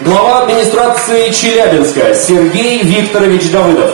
Глава администрации Челябинска Сергей Викторович Давыдов.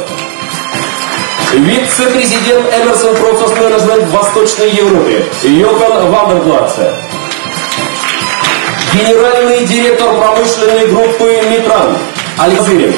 Вице-президент Эмерсон Процесс Менеджмент в Восточной Европе Йохан Вандерплатце. Генеральный директор промышленной группы «Митран» Алексей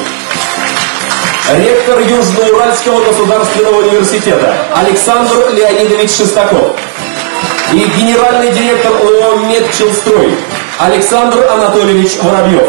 Ректор Южноуральского государственного университета Александр Леонидович Шестаков. И генеральный директор ООО «Медчелстрой» Александр Анатольевич Воробьев.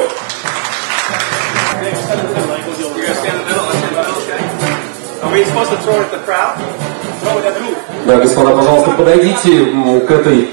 Да, господа, пожалуйста, подойдите к этой,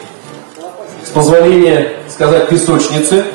с позволения сказать, песочнице,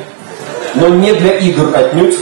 но не для игр отнюдь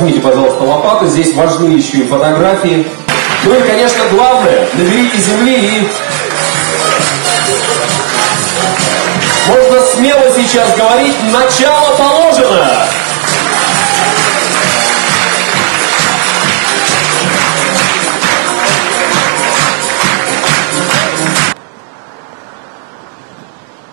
возьмите, пожалуйста, лопату, здесь важны еще и фотографии. Ну и, конечно, главное, наберите земли и... Можно смело сейчас говорить, начало положено!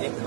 Thank